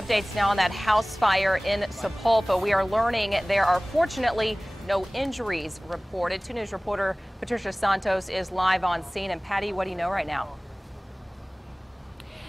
Updates now on that house fire in Sapulpa. We are learning there are fortunately no injuries reported. 2 News reporter Patricia Santos is live on scene. And Patty, what do you know right now?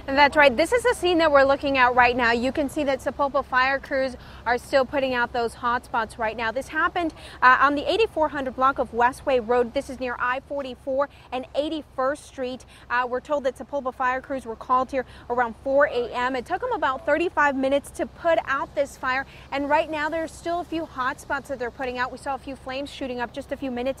That's right. This is the scene that we're looking at right now. You can see that Sapulpa fire crews are still putting out those hot spots right now. This happened uh, on the 8400 block of Westway Road. This is near I-44 and 81st Street. Uh, we're told that Sapulpa fire crews were called here around 4 a.m. It took them about 35 minutes to put out this fire. And right now there's still a few hot spots that they're putting out. We saw a few flames shooting up just a few minutes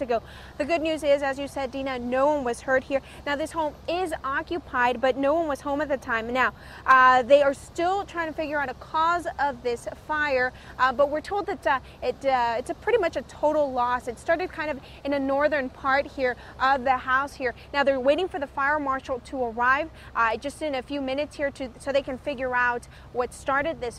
ago. The good news is, as you said, Dina, no one was hurt here. Now this home is occupied, but no one was home at the time. Now, uh, they are still trying to figure out a cause of this fire, uh, but we're told that uh, it, uh, it's a pretty much a total loss. It started kind of in a northern part here of the house here. Now, they're waiting for the fire marshal to arrive uh, just in a few minutes here to, so they can figure out what started this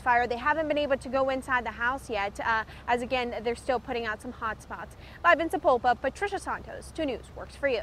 fire. They haven't been able to go inside the house yet, uh, as again, they're still putting out some hot spots. Live in Sapulpa, Patricia Santos, 2 News, works for you.